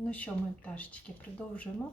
Ну що, ми пташечки, продовжуємо.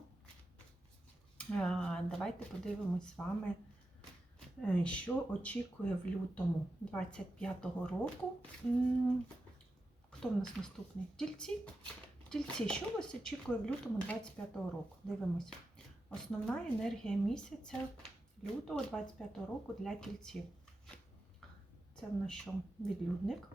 Давайте подивимось з вами, е, що очікує в лютому 25-го року. Хто в нас наступний? Тільці. Тільці, що вас очікує в лютому 25-го року? Дивимось. Основна енергія місяця лютого 25-го року для тільців. Це в нас що? Відлюдник.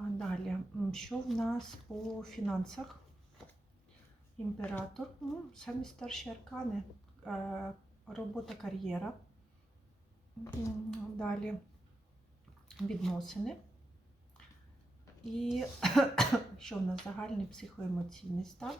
Далі, що в нас по фінансах? Імператор, ну, самі старші аркани, Е, робота, кар'єра. Далі відносини. І що в нас загальний психоемоційний стан.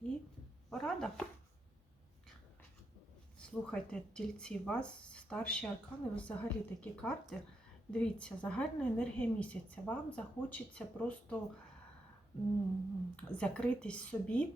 І порада. Слухайте, тільці, вас старші аркани, взагалі такі карти. Дивіться, загальна енергія місяця. Вам захочеться просто закритись собі,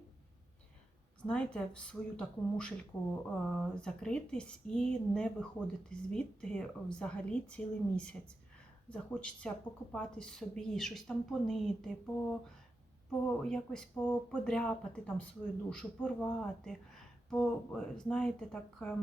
знаєте, в свою таку мушельку е, закритись і не виходити звідти взагалі цілий місяць. Захочеться покопатись собі, щось там понити, по, по, якось по, подряпати там свою душу, порвати, по, е, знаєте, так.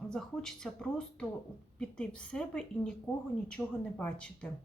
Захочеться просто піти в себе і нікого нічого не бачити.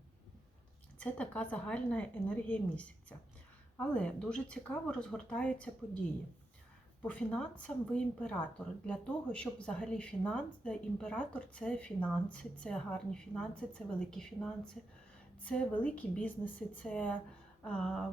Це така загальна енергія місяця. Але дуже цікаво розгортаються події. По фінансам ви імператор. Для того, щоб взагалі фінанс, імператор це фінанси, це гарні фінанси, це великі фінанси, це великі бізнеси, це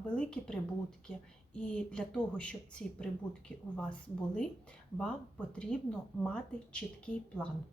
великі прибутки. І для того, щоб ці прибутки у вас були, вам потрібно мати чіткий план.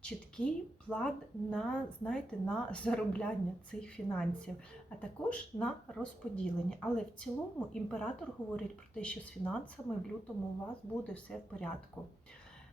Чіткий план на, знаєте, на заробляння цих фінансів, а також на розподілення. Але в цілому імператор говорить про те, що з фінансами в лютому у вас буде все в порядку.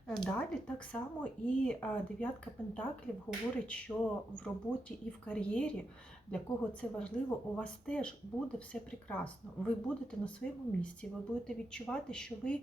Е, Далі так само і дев'ятка пентаклів говорить, що в роботі і в кар'єрі, для кого це важливо, у вас теж буде все прекрасно. Ви будете на своєму місці, ви будете відчувати, що ви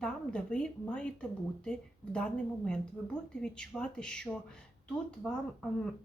там, де ви маєте бути в даний момент. Ви будете відчувати, що тут вам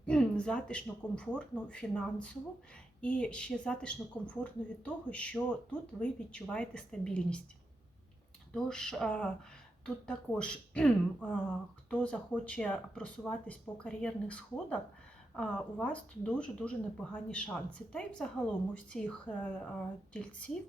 ем, затишно, комфортно, фінансово, і ще затишно, комфортно від того, що тут ви відчуваєте стабільність. Тож а, тут також, хто захоче просуватись по кар'єрних сходах, у вас тут дуже-дуже непогані шанси. Та й взагалом у всіх е, тільців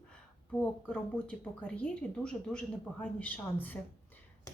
по роботі по кар'єрі дуже-дуже непогані шанси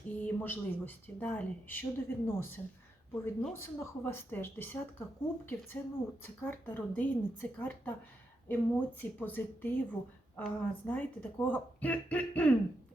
і можливості. Далі, щодо відносин. По відносинах у вас теж десятка кубків, це, ну, це карта родини, це карта емоцій, позитиву. Знаєте, такого,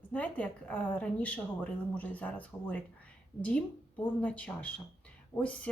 знаєте, як раніше говорили, може і зараз говорять, дім повна чаша. Ось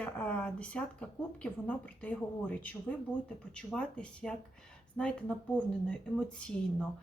десятка кубків, вона про те й говорить, що ви будете почуватись як, знаєте, наповненою емоційно,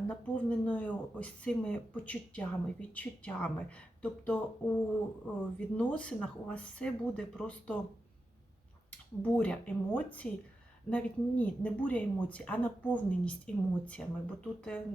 наповненою ось цими почуттями, відчуттями. Тобто у відносинах у вас все буде просто буря емоцій, навіть ні, не буря емоцій, а наповненість емоціями, бо тут е,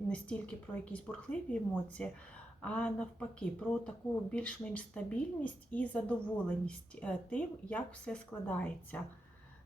не, стільки про якісь бурхливі емоції, а навпаки, про таку більш-менш стабільність і задоволеність е, тим, як все складається.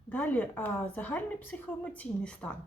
Далі загальний психоемоційний стан.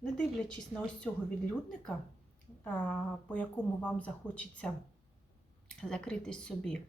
Не дивлячись на ось цього відлюдника, по якому вам захочеться закритись собі,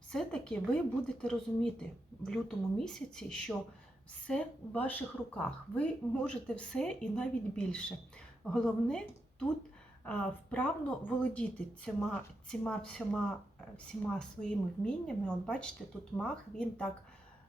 все-таки ви будете розуміти в лютому місяці, що все в ваших руках. Ви можете все і навіть більше. Головне тут вправно володіти цими, цими всіма, всіма своїми вміннями. От бачите, тут мах, він так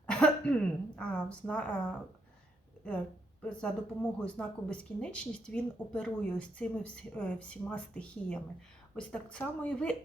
е, за допомогою знаку безкінечність він оперує ось цими е, всіма стихіями. Ось так само і ви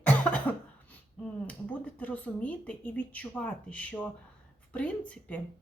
будете розуміти і відчувати, що в принципі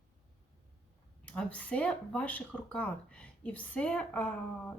все в ваших руках, і все,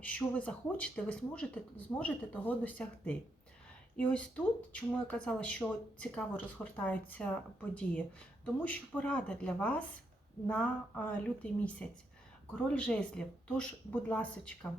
що ви захочете, ви зможете, зможете того досягти. І ось тут, чому я казала, що цікаво розгортаються події, тому що порада для вас на лютий місяць. Король жезлів. Тож, будь ласочка,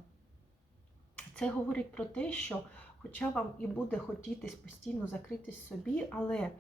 це говорить про те, що хоча вам і буде хотітись постійно закритись собі, але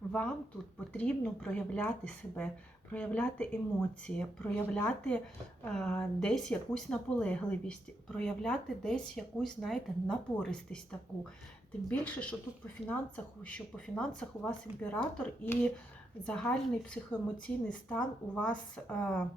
вам тут потрібно проявляти себе, проявляти емоції, проявляти е, десь якусь наполегливість, проявляти десь якусь, знаєте, напористість таку. Тим більше, що тут по фінансах, що по фінансах у вас імператор і загальний психоемоційний стан у вас е,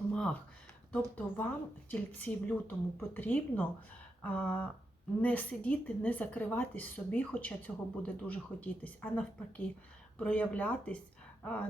маг. Тобто вам, тільці в лютому, потрібно а, не сидіти, не закриватись собі, хоча цього буде дуже хотітись, а навпаки, проявлятись,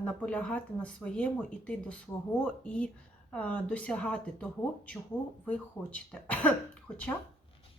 наполягати на своєму, іти до свого і досягати того, чого ви хочете. Хоча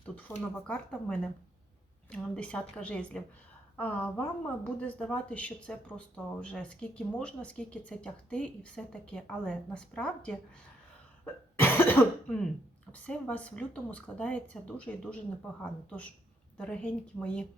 тут фонова карта в мене десятка жезлів. Вам буде здавати, що це просто вже скільки можна, скільки це тягти і все таке. Але насправді все у вас в лютому складається дуже і дуже непогано. Тож, дорогенькі мої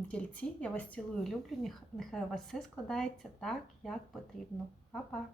тільці, я вас цілую, люблю. Нехай у вас все складається так, як потрібно. Па-па!